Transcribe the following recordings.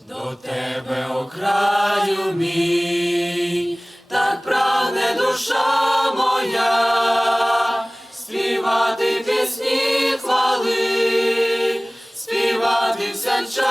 До тебе, о краю мій, так прагне душа моя, співати пісні хвали, співати вся час,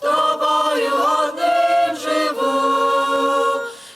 тобою одним живу,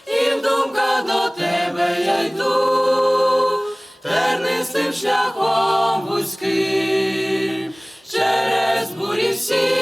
і в думках до тебе я йду, тернистим шляхом вузьким, через бурі всі,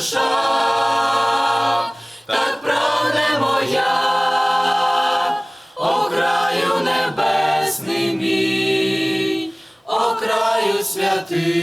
душа, так прагне моя, о краю небесний мій, о краю святий,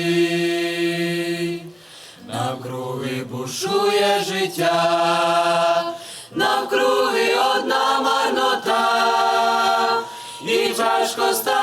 навкруги бушує життя, навкруги одна марнота, і тяжко стає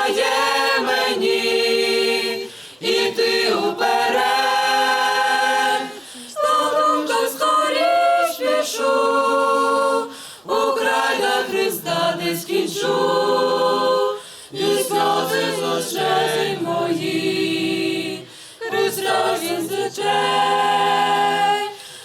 не скінчу, і сльози з очей моїх, Христа він зечей,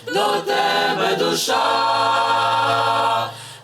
до тебе душа,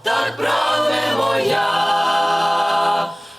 так прагне моя,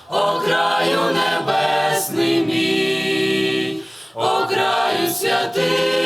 о краю небесний мій, о краю святий,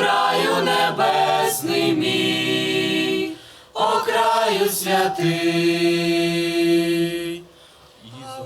краю небесний мій, о краю святий.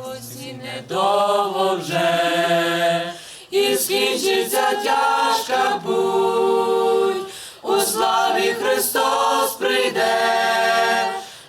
Ось недовго вже, і скінчиться тяжка путь, у славі Христос прийде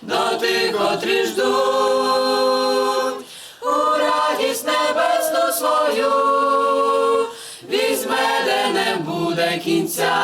до тих, котрі ждуть, буде кінця,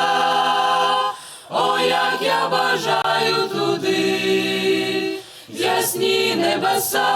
о, як я бажаю туди, ясні небеса,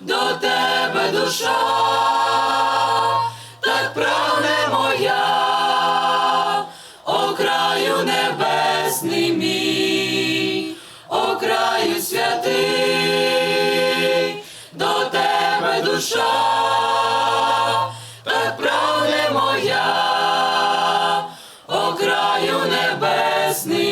до тебе душа,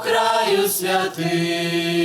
краю святий.